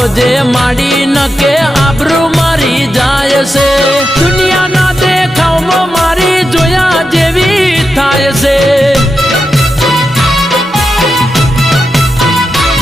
આવજે માડી નકે આબરૂ મારી જાય છે. દુનિયાના દેખાવમાં મારી જોયા જેવી થાય છે.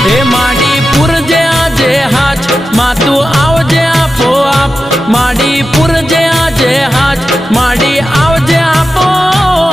હે માડી પુરજે આજે હાચ, માતું આવજે આપો આપ માડી પુરજે આજે હાચ, માડી આવજે આપો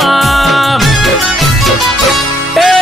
આપ એ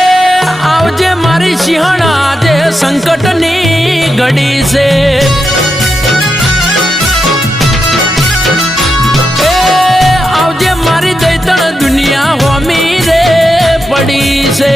આવજે મારી સિંહણ આજે સંકટની ઘડી છે. આવજે મારી દૈતણ દુનિયા હોમી રે પડી છે.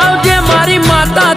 આવજે મારી માતા